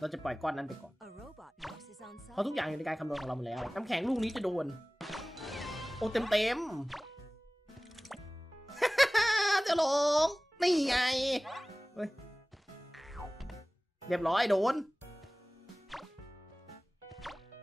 เราจะปล่อยก้อนนั้นไปก่อน A robot mouse is on เพราะทุกอย่างอยู่ในการคำนวณของเราหมดแล้ว น้ำแข็งลูกนี้จะโดน โอ้เต็มเต็มๆจะหลง นี่ไง เฮ้ย เรียบร้อยโดน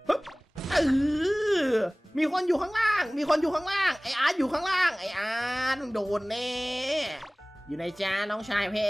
ฮึบเออมีคนอยู่ข้างล่าง มีคนอยู่ข้างล่าง ไออาร์ตอยู่ข้างล่าง ไออาร์ตมึงโดนแน่ อยู่ในจ้าน้องชายเพ่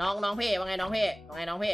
น้องน้องเพ่ว่าไงน้องเพ่ว่าไงน้องเพ่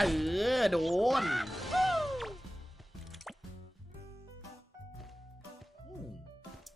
เออ โดน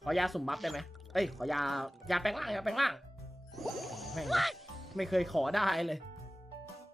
ขอยาสุ่มบัฟได้ไหมเอ้ย ขอยายาแปลงร่างยาแปลงร่างแม่งไม่เคยขอได้เลย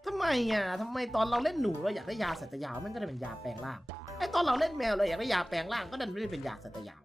ทำไมอะทำไมตอนเราเล่นหนูเราอยากได้ยาสัตยาวมันก็ได้เป็นยาแปลงร่าง ไอตอนเราเล่นแมวเราอยากได้ยาแปลงร่างก็ดันไม่ได้เป็นยาสัตยาว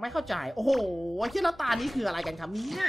ไม่เข้าใจ โอ้โหเชี่ยแล้วตานี้คืออะไรกันครับเนี่ย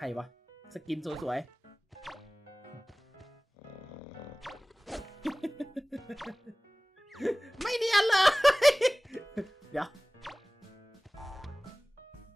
ครวะ สกินสวยๆ ไม่เนียนเลย เดี๋ยว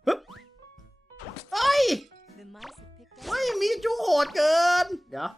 ฮึบเฮ้ย The mice have picked up เฮ้ย มีจูโหดเกิน เดี๋ยว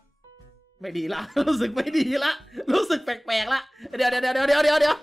ไม่ดีละ รู้สึกไม่ดีละ รู้สึกแปลกๆละ เดี๋ยวเดี๋ยวเดี๋ยวเดี๋ยวเดี๋ยวเดี๋ยว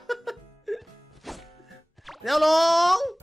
เดี๋ยวหลงไอ้เสี่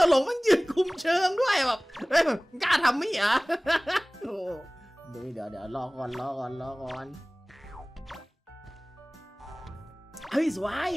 ยวหลงมันยืนคุมเชิงด้วยแบบเฮ้ยมึงกล้าทำไหมอะโอ้เดี๋ยวเดี๋ยวเดี๋ยวรอก่อนรอก่อนรอก่อนเฮ้ยสวย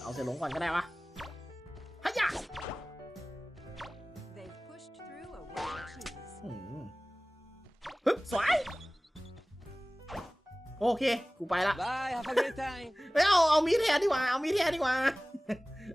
เอาเสี่ยวหลงก่อนก็ได้วะฮะยะ They've pushed through a wedge of cheese. อืมฮึบสวยโอเค กูไปละ Bye, have a great time. เฮ้ยเอาเอามีดแทนดีกว่า เอามีดแทนดีกว่า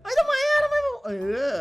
เฮ้ยทำไมอะทำไมไม่เออ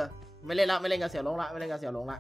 ไม่เล่นละไม่เล่นกับเสี่ยวหลงละไม่เล่นกับเสี่ยวหลงละ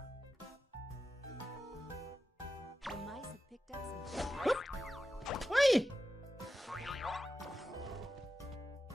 เฮ้ย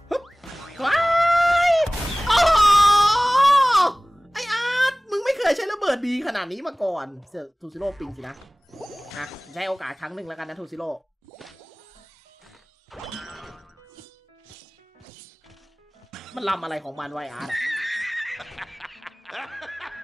ฮึบว้ายโอ้โหไออาร์ตมึงไม่เคยใช้ระเบิดดีขนาดนี้มาก่อนเสือทูซิโร่ปิงสินะอะใช้โอกาสครั้งหนึ่งแล้วกันนะทูซิโร่มันลำอะไรของมันไวะไอ้อาร์ตอะ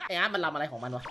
ไออาร์ตมันลำอะไรของมันวะ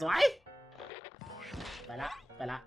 สวย ไปละ ไปละ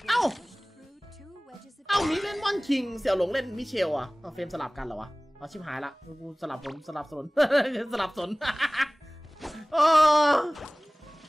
They Ow! pushed through two wedges of เอ้ามีเล่นมอนคิง เสี่ยวหลงเล่นมิเชลอะเอาเฟรมสลับกันเหรอวะ เอาชิบหายละกูสลับผมสลับสน สลับสนโอ้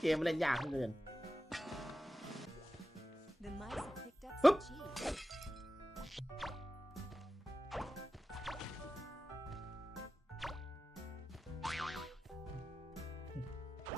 เกมเล่นยากเกิน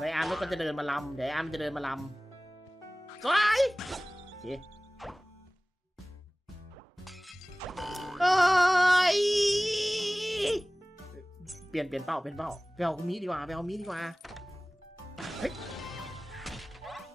ไอ้อาร์มมันก็จะเดินมาลำเดี๋ยวไอ้อาร์มมันจะเดินมาลำสวยเฮ้ยเปลี่ยนเปลี่ยนเป้าเปลี่ยนเป้าไปเอามีดีกว่าไปเอามีดีกว่าเฮ้ย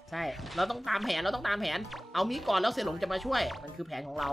ใช่ เราต้องตามแผน เราต้องตามแผน เอามีก่อนแล้วเสี่ยหลงจะมาช่วย มันคือแผนของเรา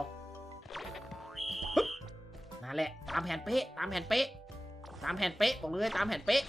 นั่นแหละ ตามแผนเป๊ะ ตามแผนเป๊ะ ตามแผนเป๊ะบอกเลย ตามแผนเป๊ะ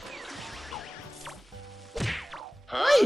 เฮ้ย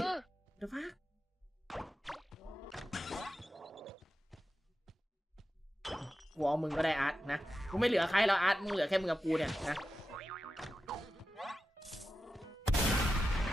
เดี๋ยวฟักกูเอามึงก็ได้อาร์ตนะ กูไม่เหลือใครแล้วอาร์ตมึงเหลือแค่มึงกับกูเนี่ยนะ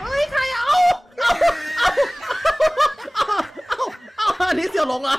เฮ้ย ใครเอา เอาเอาเอาเอาเอาอันนี้เสี่ยวหลงเหรอ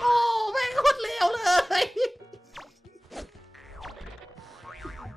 โอ้แม่งโคตรเลวเลย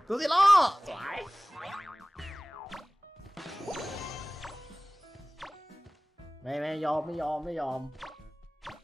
ดูสิล่อ ไม่ไม่ยอมไม่ยอมไม่ยอม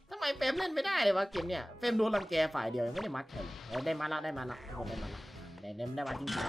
ทำไมเฟมเล่นไม่ได้เลยวะเกมเนี่ยเฟมโดนรังแกฝ่ายเดียวยังไม่ได้มัดเลยได้มัดละได้มัดละทุกคนได้มัดละได้ได้ได้มัดจริง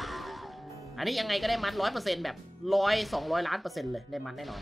ๆอันนี้ยังไงก็ได้มัดร้อยเปอร์เซ็นต์แบบร้อยสองร้อยล้านเปอร์เซ็นต์เลยได้มัดแน่นอน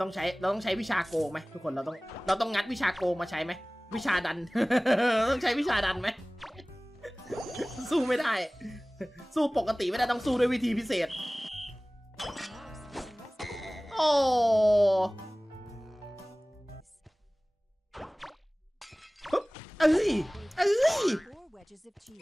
ต้องใช้เราต้องใช้วิชาโกไหมทุกคนเราต้องเราต้องงัดวิชาโกมาใช้ไหมวิชาดัน ต้องใช้วิชาดันไหมสู้ไม่ได้ สู้ปกติไม่ได้ต้องสู้ด้วยวิธีพิเศษ โอ้เอ้ยเอ้ย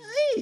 เอ้ย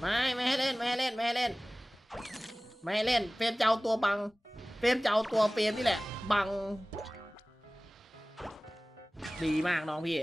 ไม่ไม่ให้เล่นไม่ให้เล่นไม่ให้เล่น ไม่ให้เล่น เฟรมจะเอาตัวบัง เฟรมจะเอาตัวเฟรมนี่แหละ บัง ดีมากน้องพี่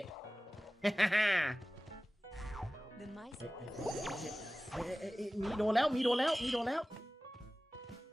มีโดนแล้วมีโดนแล้วมีโดนแล้ว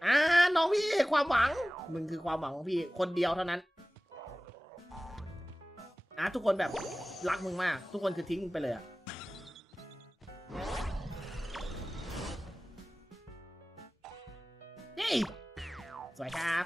อ่าน้องพี่ความหวัง มึงคือความหวังของพี่คนเดียวเท่านั้นอะทุกคนแบบรักมึงมาก ทุกคนคือทิ้งมึงไปเลยอะ สวยครับ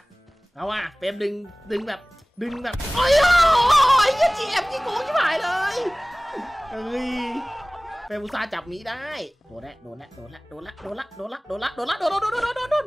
เอาว่ะเฟรมดึงดึงแบบดึงแบบโอ้ยโอ้ยยี่จีเอ็มยี่โกงชิบหายเลยเอ้ยเฟรมอุตสาห์จับหมีได้โดนแล้วโดนแล้วโดนแล้วโดนแล้วโดนแล้วโดนแล้วโดนแล้วโดนแล้วโดนโดนโดนโดนโดนโดน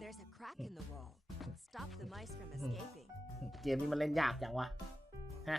There's a crack in the wall. Stop the mice from escaping. เกมนี้มันเล่นยากจังวะฮะ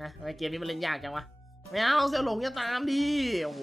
ฮะทำไมเกมนี้มันเล่นยากจังวะไม่เอาเซลหลงอย่าตามดิโอ้โห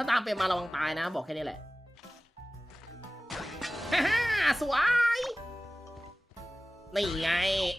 ถ้าตามเป็นมาระวังตายนะ บอกแค่นี้แหละฮ่าสวย นี่ไง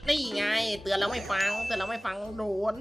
นี่ไง เตือนเราไม่ฟัง เตือนเราไม่ฟังโดน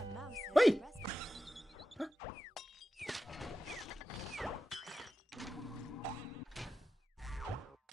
A mouse has Hey! been rescued.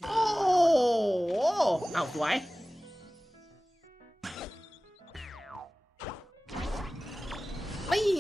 โอ้โหเอาสวย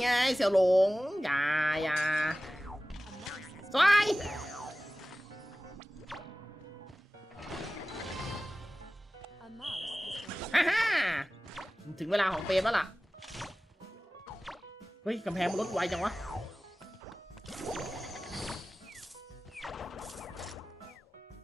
ไงเสี่ยวหลง อย่าอย่าสวยฮ่าฮ่าถึงเวลาของเฟรมแล้วล่ะ เฮ้ยกำแพงมันลดไวจังวะ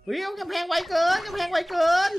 เฮ้ยกำแพงไวเกินกำแพงไวเกิน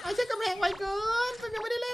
ไอ้ใช่กำแพงไวเกินมันยังไม่ได้เล่น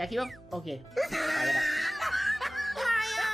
อย่าอย่าคิดว่าโอเคไปแล้วนะอะไรอะ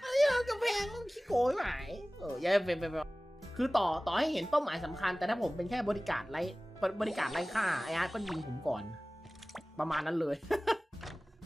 ไอ้ยกำแพงมันขี้โกยไหมเอออย่าเป็นเป็นคือต่อต่อให้เห็นเป้าหมายสำคัญ แต่ถ้าผมเป็นแค่บริการไล่บริการไล่ฆ่าไอ้อาร์ตก็ยิงผมก่อน ประมาณนั้นเลย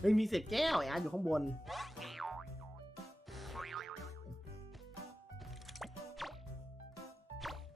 ไม่มีเศษแก้วไอ้อาร์ตอยู่ข้างบน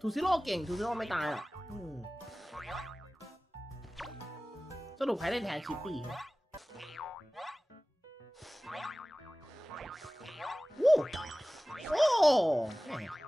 ทูซิโร่เก่งทูซิโร่ไม่ตายหรอกอืมสรุปใครได้แทนชิปปี้ครับ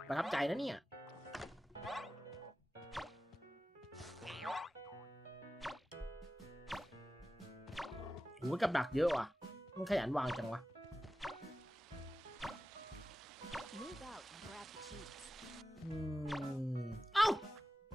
ประทับใจนะเนี่ย โอ้ยกับดักเยอะว่ะมันขยันวางจังวะอืมเอ้า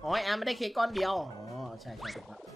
อ๋ออแอมไม่ได้เค้กก้อนเดียว อ๋อ ใช่ใช่ถูกแ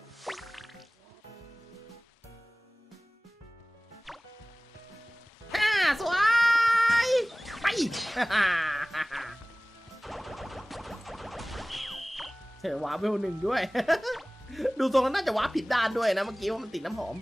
เฮ้ยวาร์ปเวลหนึ่งด้วย ดูทรงแล้วน่าจะวาร์ปผิดด้านด้วยนะเมื่อกี้ว่ามันติดน้ำหอม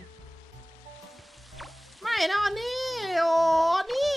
ไม่นะอันนี่โอ้นี่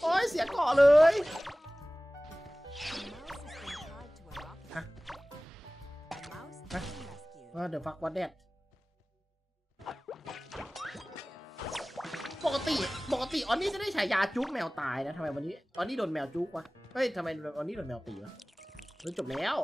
โอ้ยเสียเกาะเลย A mouse has been tied to a rocket. Huh? A mouse has been rescued. ว่าเดี๋ยวฟักวัดแดดปกติ ปกติออนนี่จะได้ฉายาจุ๊กแมวตายนะทำไมวันนี้ออนนี่โดนแมวจุ๊กวะเฮ้ยทำไมออนนี่โดนแมวตีวะเฮ้ยจบแล้ว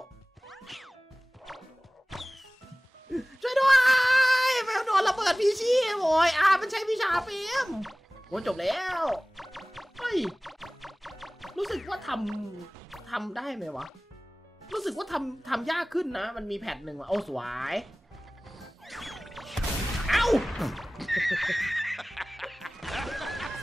ช่วยด้วยแมวโดนระเบิดพี่ชีพโอ้ยอามันใช้วิชาเปียมโอ้จบแล้วเฮ้ยรู้สึกว่าทำทำได้ไหมวะรู้สึกว่าทำทำยากขึ้นนะ มันมีแพทหนึ่งว่ะโอ้สวยเอ้า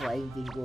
วยจริงๆกู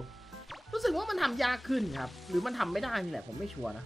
รู้สึกว่ามันทำยากขึ้นครับ หรือมันทำไม่ได้นี่แหละผมไม่ชัวร์นะ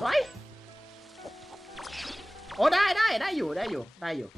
สวยโอ้ได้ได้ได้อยู่ได้อยู่ได้อยู่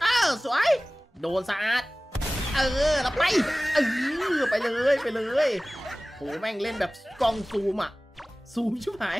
เออสวย โดนสะอาด เออแล้วไป เออไปเลยไปเลย โหแม่งเล่นแบบกล้องซูมอะ ซูมชิบหาย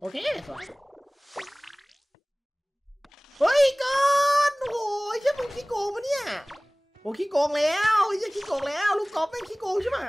โอเคสวยเฮ้ยเกินโอ้โหใช่มึงขี้โกงปะเนี่ย โอ้ขี้โกงแล้วไอ้เหี้ยขี้โกงแล้ว ลูกกอล์ฟแม่งขี้โกงใช่ไหม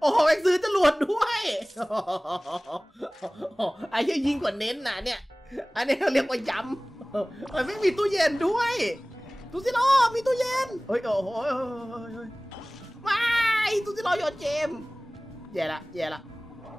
โอ้โหแม่งซื้อจรวดด้วยไอ้เหี้ยยิงกว่าเน้นนะเนี่ย อันนี้เขาเรียกว่าย้ำมันไม่มีตู้เย็นด้วย ตู้ซิโร่มีตู้เย็นเฮ้ยโอ้โหเฮ้ยเฮ้ยเฮ้ยว้ายตู้ซิโร่โยนเจมแย่ละแย่ละ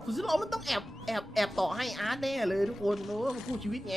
ตู้ซิโร่มันต้องแอบแอบแอบต่อให้อาร์ตแน่เลยทุกคนโอ้มันคู่ชีวิตไง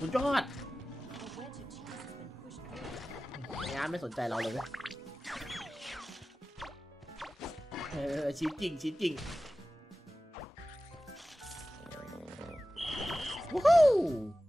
สุดยอด A wedge of cheese has been pushed through. ไอ้อาร์ตไม่สนใจเราเลยเว้ยเออชีสจริงชีสจริงวู้ฮู้เอ้ยมันโอ้โ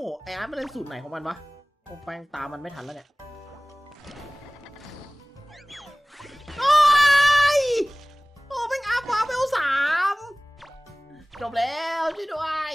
หไออาร์ตมันเล่นสูตรไหนของมันวะโอ้แป้งตามมันไม่ทันแล้วเนี่ยโอ้ยโอ้แป้งอัพวาเวลสามจบแล้วช่วยด้วย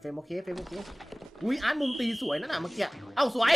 เฟรมโอเคเฟรมโอเคอุ้ยอาร์ตมุมตีสวยนั่นน่ะเมื่อกี้เอ้าสวย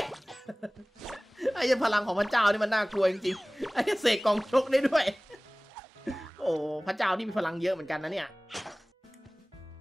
อ้เหี้ยพลังของพระเจ้านี่มันน่ากลัวจริงๆไอ้เหี้ยเสกกองชกได้ด้วย โอ้พระเจ้านี่มีพลังเยอะเหมือนกันนะเนี่ย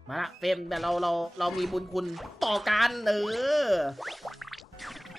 มาละเฟรมแต่เราเราเรามีบุญคุณต่อกันเออ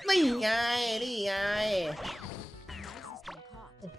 นี่ไง นี่ไง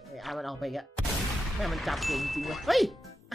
ไอ้อาร์ตมันเอาไปกะแม่มันจับเก่งจริงเลยเฮ้ย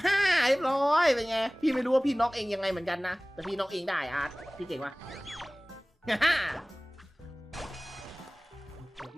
ฮ่าเรียบร้อยเป็นไง พี่ไม่รู้ว่าพี่น็อกเองยังไงเหมือนกันนะ แต่พี่น็อกเองได้อาร์ตพี่เก่งปะฮ่า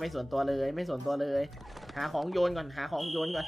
ไม่ส่วนตัวเลย ไม่ส่วนตัวเลย หาของโยนก่อน หาของโยนก่อน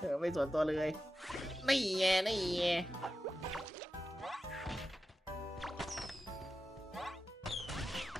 เออไม่ส่วนตัวเลยนี่ไงนี่ไง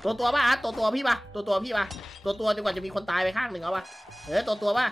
ตัวตัวป่ะตตัวตัวพี่ป่ะตัวตัวพี่ป่ะตัวตัวจนกว่าจะมีคนตายไปข้างหนึ่งเอาป่ะเออตัวตัวป่ะ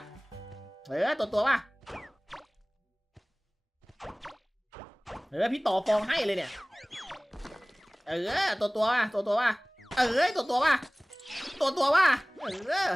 เออตัวตัวป่ะเออพี่ต่อฟองให้เลยเนี่ย เออตัวตัวป่ะตัวตัวป่ะเออตัวตัวป่ะ ตัวตัวป่ะเออ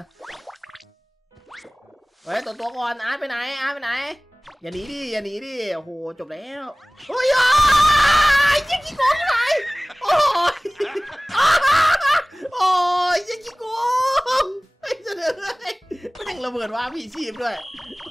เฮ้ยตัวตัวก่อนอาร์ตไปไหนอาร์ตไปไหน อย่าหนีดิอย่าหนีดิโอ้โหจบแล้วโอ้ยอ้ายยิงขี้โกงไหนโอ้ยโอ้ยยิงขี้โกงไอ้เสนอเลยแม่งระเบิดว่าผีชีพด้วย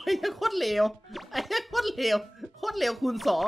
ไอ้โคตรเลวไอ้โคตรเลวโคตรเลวคูณสอง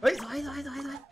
เฮ้ยสวยสวยสวยสวย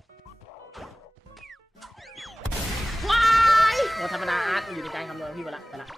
ายเราธรรมดาอาร์ตมันอยู่ในการคำนวณพี่ไปละไปละ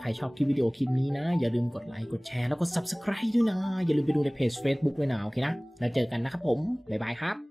ใครชอบคลิปวิดีโอคลิปนี้นะ อย่าลืมกดไลค์ กดแชร์แล้วก็ Subscribe ด้วยนะ อย่าลืมไปดูในเพจ Facebook ด้วยนะ โอเคนะ แล้วเจอกันนะครับผม บ๊ายบายครับ